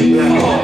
Yeah.